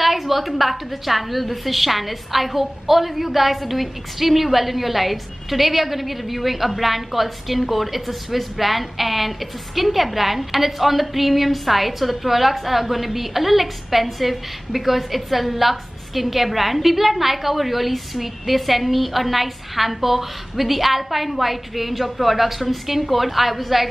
guys, welcome back to the channel. This is Shanice. I hope all of you guys are doing extremely well in your lives. Today we are going to be reviewing a brand called Skincode. It's a Swiss brand and it's a skincare brand and it's on the premium side. So the products are going to be a little expensive because it's a luxe skincare brand. People at Nykaa were really sweet. They sent me a nice hamper with the Alpine White range of products from Skincode. I was like,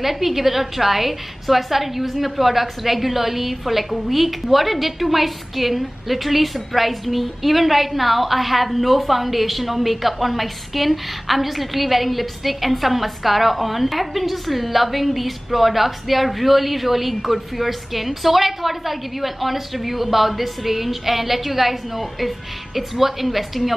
let me give it a try. So I started using the products regularly for like a week. What it did to my skin literally surprised me. Even right now, I have no foundation or makeup on my skin. I'm just literally wearing lipstick and some mascara on. I have been just loving these products. They are really, really good for your skin. So what I thought is I'll give you an honest review about this range and let you guys know if it's worth investing your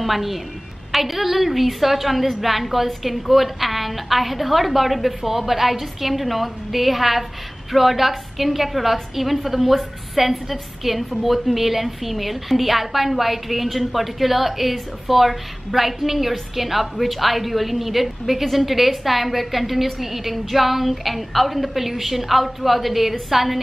money in. I did a little research on this brand called Skincode and I had heard about it before but I just came to know they have products, skincare products even for the most sensitive skin for both male and female. And the Alpine White range in particular is for brightening your skin up which I really needed because in today's time we're continuously eating junk and out in the pollution, out throughout the day, the sun and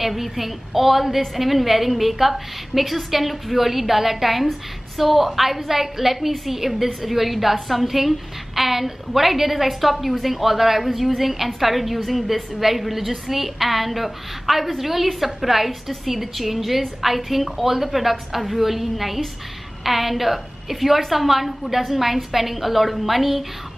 everything, all this and even wearing makeup makes your skin look really dull at times so i was like let me see if this really does something. And what i did is i stopped using all that i was using and started using this very religiously. And i was really surprised to see the changes. I think all the products are really nice. And uh, if you're someone who doesn't mind spending a lot of money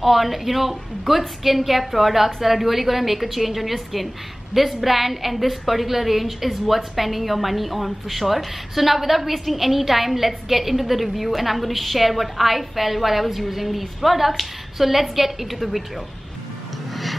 on you know good skincare products that are really going to make a change on your skin this brand and this particular range is worth spending your money on for sure. So now without wasting any time let's get into the review and i'm going to share what i felt while i was using these products. So let's get into the video.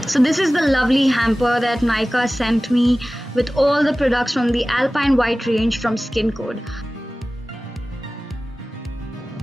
So this is the lovely hamper that Nykaa sent me with all the products from the Alpine White range from Skincode.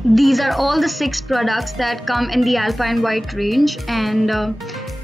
These are all the six products that come in the Alpine White range and uh,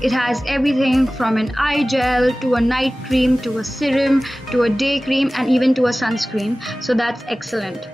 it has everything from an eye gel to a night cream to a serum to a day cream and even to a sunscreen. So that's excellent.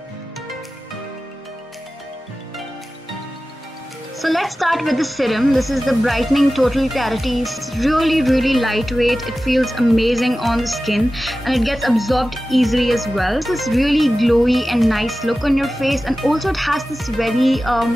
So let's start with the serum. This is the Brightening Total Clarity. It's really, really lightweight. It feels amazing on the skin and it gets absorbed easily as well. It's really glowy and nice look on your face and also it has this very um,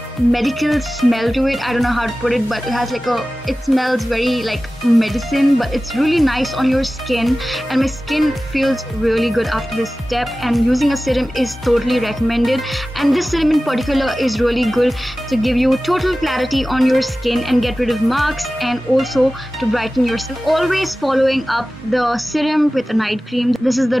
medical smell to it. I don't know how to put it but it has like a it smells very like medicine but it's really nice on your skin. And my skin feels really good after this step. And using a serum is totally recommended. And this serum in particular is really good to give you total clarity on your skin and get rid of marks and also to brighten your skin always following up the serum with a night cream. This is the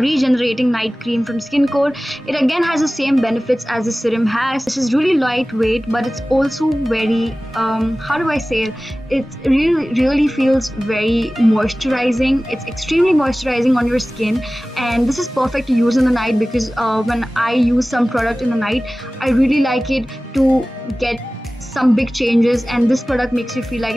regenerating night cream from Skincode it again has the same benefits as the serum has. This is really lightweight but it's also very um, how do I say it? It really really feels very moisturizing. It's extremely moisturizing on your skin, and this is perfect to use in the night because uh, when I use some product in the night, I really like it to get some big changes, and this product makes you feel like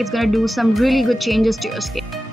it's gonna do some really good changes to your skin.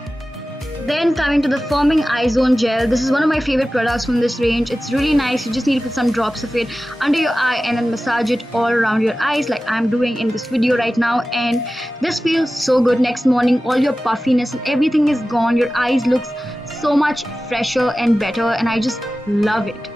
Then coming to the Firming Eye Zone Gel. This is one of my favorite products from this range. It's really nice. You just need to put some drops of it under your eye and then massage it all around your eyes like I'm doing in this video right now. And this feels so good. Next morning, all your puffiness and everything is gone. Your eyes looks so much fresher and better and I just love it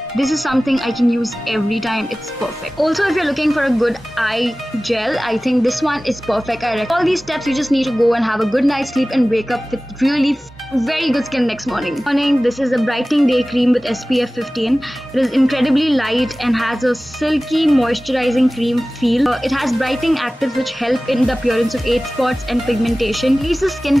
this is something I can use every time it's perfect also if you're looking for a good eye gel I think this one is perfect I recommend all these steps you just need to go and have a good night's sleep and wake up with really very good skin next morning. Morning, this is a brightening day cream with SPF 15. It is incredibly light and has a silky moisturizing cream feel. Uh, it has brightening actives which help in the appearance of age spots and pigmentation, leaves the skin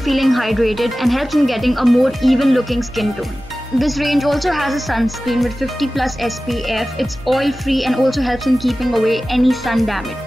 feeling hydrated and helps in getting a more even looking skin tone. This range also has a sunscreen with 50 plus SPF. It's oil free and also helps in keeping away any sun damage.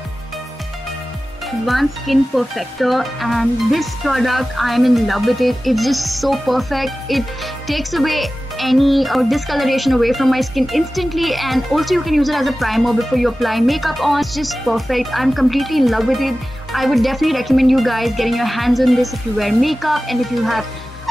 One Skin Perfector and this product I'm in love with it. It's just so perfect. It takes away any uh, discoloration away from my skin instantly and also you can use it as a primer before you apply makeup on. It's just perfect. I'm completely in love with it. I would definitely recommend you guys getting your hands on this if you wear makeup and if you have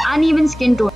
uneven skin tone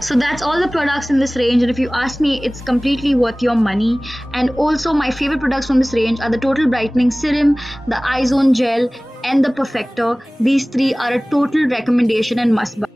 so that's all the products in this range and if you ask me it's completely worth your money. And also my favorite products from this range are the total brightening serum the eye zone gel and the perfector. These three are a total recommendation and must buy.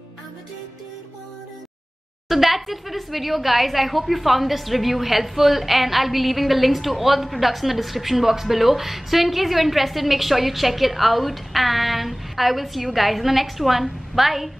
So that's it for this video guys. I hope you found this review helpful and i'll be leaving the links to all the products in the description box below. So in case you're interested make sure you check it out and i will see you guys in the next one. Bye